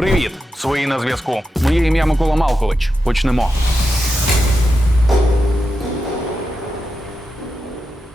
Привіт! Свої на зв'язку. Моє ім'я Микола Малкович. Почнемо.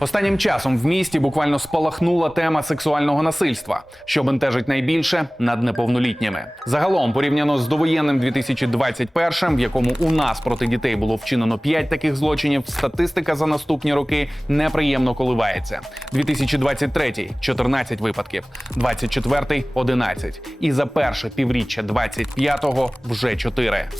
Останнім часом в місті буквально спалахнула тема сексуального насильства, що бентежить найбільше над неповнолітніми. Загалом, порівняно з довоєнним 2021, в якому у нас проти дітей було вчинено 5 таких злочинів, статистика за наступні роки неприємно коливається. 2023 – 14 випадків, 24 – 11. І за перше півріччя 25-го вже 4.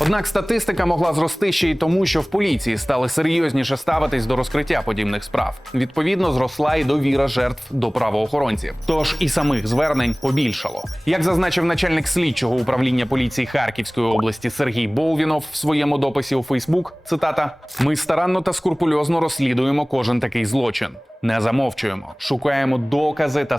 Однак статистика могла зрости ще й тому, що в поліції стали серйозніше ставитись до розкриття подібних справ. Відповідно, зросла і довіра жертв до правоохоронців. Тож і самих звернень побільшало. Як зазначив начальник слідчого управління поліції Харківської області Сергій Болвінов в своєму дописі у Фейсбук, цитата: Ми старанно та скрупульозно розслідуємо кожен такий злочин. Не замовчуємо, шукаємо докази та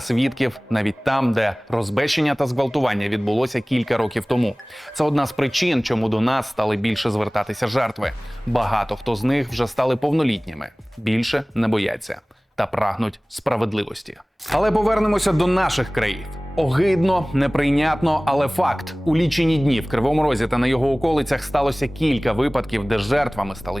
свідків навіть там, де розбещення та зґвалтування відбулося кілька років тому. Це одна з причин, чому до нас стали більше звертатися жертви. Багато хто з них вже стали повнолітніми, більше не бояться та прагнуть справедливості. Але повернемося до наших країв. Огидно, неприйнятно, але факт: у лічені дні в Кривому Розі та на його околицях сталося кілька випадків, де жертвами стали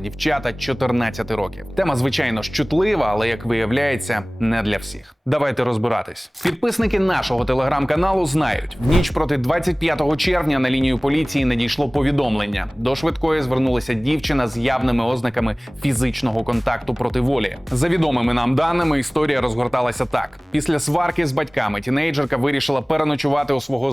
дівчата 14 років. Тема, звичайно, ж чутлива, але як виявляється, не для всіх. Давайте розбиратись. Підписники нашого телеграм-каналу знають, в ніч проти 25 червня на лінію поліції надійшло повідомлення. До швидкої звернулася дівчина з явними ознаками фізичного контакту проти волі. За відомими нам даними, історія розгорталася так: після сварки з батьками тінейджерка вирішила переночувати у свого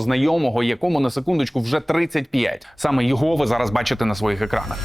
знайомого, якому на секундочку вже 35. Саме його ви зараз бачите на своїх екранах.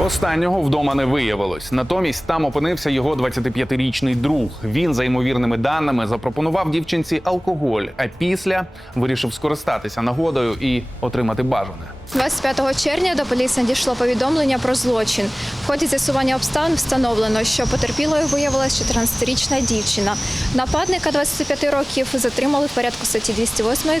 Останнього вдома не виявилось. Натомість там опинився його 25-річний друг. Він, за ймовірними даними, запропонував дівчинці алкоголь, а після вирішив скористатися нагодою і отримати бажане. 25 червня до поліції надійшло повідомлення про злочин. В ході з'ясування обставин встановлено, що потерпілою виявилася 14-річна дівчина. Нападника 25 років затримали в порядку статті 208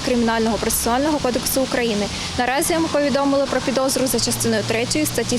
Кримінального процесуального кодексу України. Наразі йому повідомили про підозру за частиною 3 статті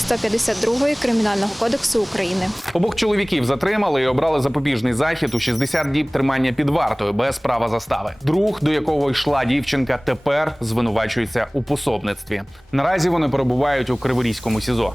152 Кримінального кодексу України. Обох чоловіків затримали і обрали запобіжний захід у 60 діб тримання під вартою без права застави. Друг, до якого йшла дівчинка, тепер звинувачується у пособництві. Наразі вони перебувають у Криворізькому СІЗО.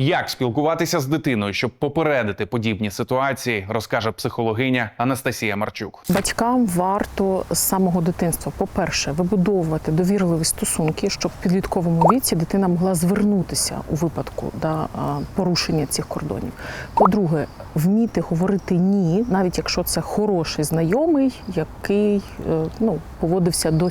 Як спілкуватися з дитиною, щоб попередити подібні ситуації, розкаже психологиня Анастасія Марчук. Батькам варто з самого дитинства, по-перше, вибудовувати довірливі стосунки, щоб в підлітковому віці дитина могла звернутися у випадку да, порушення цих кордонів. По-друге, вміти говорити ні, навіть якщо це хороший знайомий, який е, ну, поводився до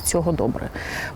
цього добре.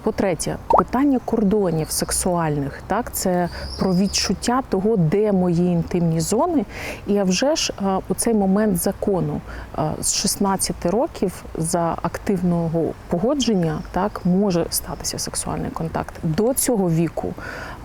По-третє, питання кордонів сексуальних, так, це про відчуття того, де мої інтимні зони. І а вже ж е, у цей момент закону е, з 16 років за активного погодження так може статися сексуальний контакт. До цього віку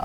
е,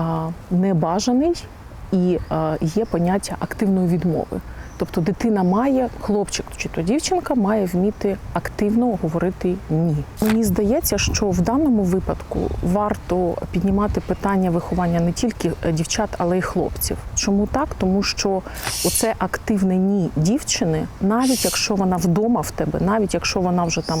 небажаний і є поняття активної відмови. Тобто дитина має, хлопчик чи то дівчинка має вміти активно говорити ні. Мені здається, що в даному випадку варто піднімати питання виховання не тільки е, дівчат, але й хлопців. Чому так? Тому що оце активне ні дівчини, навіть якщо вона вдома в тебе, навіть якщо вона вже там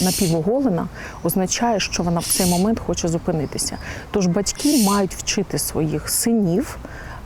напівоголена, означає, що вона в цей момент хоче зупинитися. Тож батьки мають вчити своїх синів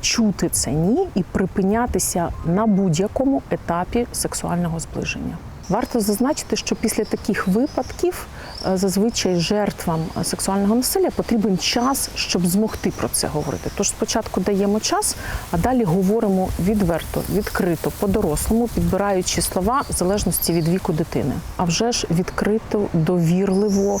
чути це ні і припинятися на будь-якому етапі сексуального зближення. Варто зазначити, що після таких випадків зазвичай жертвам е, сексуального насилля потрібен час, щоб змогти про це говорити. Тож спочатку даємо час, а далі говоримо відверто, відкрито, по-дорослому, підбираючи слова в залежності від віку дитини. А вже ж відкрито, довірливо,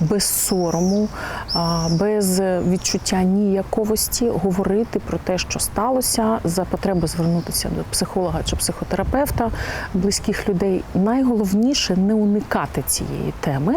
без сорому, без відчуття ніяковості говорити про те, що сталося, за потреби звернутися до психолога чи психотерапевта, близьких людей. Найголовніше не уникати цієї теми,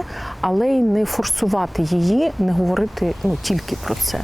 але й не форсувати її, не говорити ну тільки про це.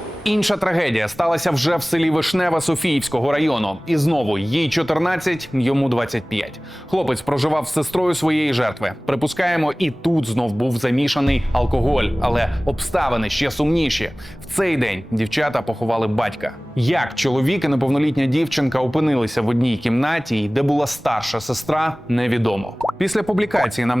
Інша трагедія сталася вже в селі Вишневе Софіївського району. І знову їй 14, йому 25. Хлопець проживав з сестрою своєї жертви. Припускаємо, і тут знов був замішаний алкоголь, але обставини ще сумніші. В цей день дівчата поховали батька. Як чоловік і неповнолітня дівчинка опинилися в одній кімнаті, і де була старша сестра, невідомо. Після публікації нам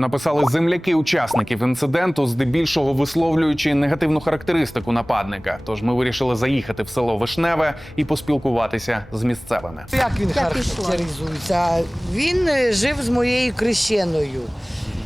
написали земляки учасників інциденту, здебільшого висловлюючи негативну характеристику нападника. Тож ми вирішили заїхати в село Вишневе і поспілкуватися з місцевими. Як він характеризується? Він е, жив з моєю крещеною.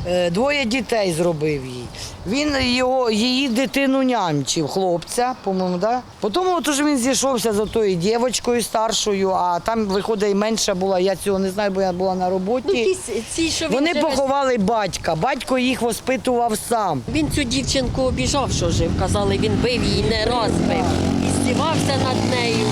Е, Двоє дітей зробив їй. Він його, її дитину нянчив, хлопця, по-моєму, да? Потім от уже він зійшовся з тою дівчинкою старшою, а там, виходить, менша була, я цього не знаю, бо я була на Ну, роботі. ті, ці, що він Вони живе, поховали батька. Батько їх воспитував сам. Він цю дівчинку обіжав, що жив. Казали, він бив її не раз бив. І здівався над нею.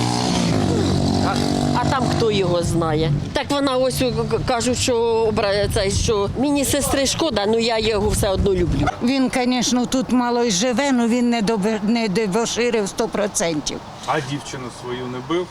А, там хто його знає. Так вона ось о, кажуть, що обрається, це, що мені сестри шкода, але я його все одно люблю. Він, звісно, тут мало й живе, але він не, доширив не дебоширив 100%. А дівчину свою не бив?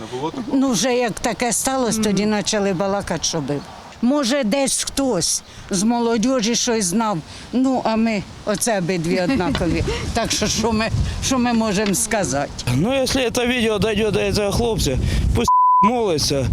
Не було такого? Ну, вже як таке сталося, тоді почали балакати, що бив. Може, десь хтось з молодіжі щось знав. Ну, а ми оце обидві однакові. Так що що ми, що ми можемо сказати? Ну, если это видео дойдет до этого хлопца, пусть молится.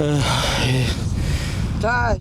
Э, Так.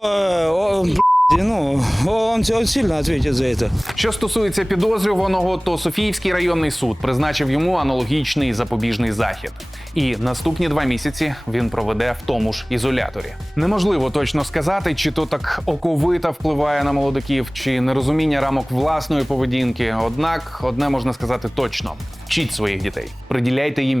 э, он, блядь, ну, он, он сильно ответит за это. Що стосується підозрюваного, то Софіївський районний суд призначив йому аналогічний запобіжний захід. І наступні два місяці він проведе в тому ж ізоляторі. Неможливо точно сказати, чи то так оковита впливає на молодиків, чи нерозуміння рамок власної поведінки. Однак одне можна сказати точно: вчіть своїх дітей, приділяйте їм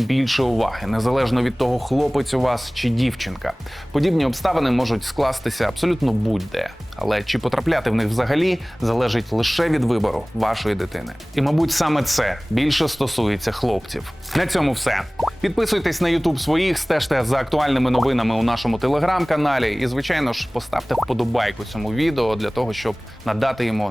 більше уваги, незалежно від того, хлопець у вас чи дівчинка. Подібні обставини можуть скластися абсолютно будь-де. Але чи потрапляти в них взагалі залежить лише від вибору вашої дитини. І, мабуть, саме це більше стосується хлопців. На цьому все. Підписуйтесь на YouTube своїх, стежте за актуальними новинами у нашому телеграм-каналі. І, звичайно ж, поставте вподобайку цьому відео для того, щоб надати йому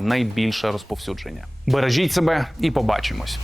найбільше розповсюдження. Бережіть себе і побачимось.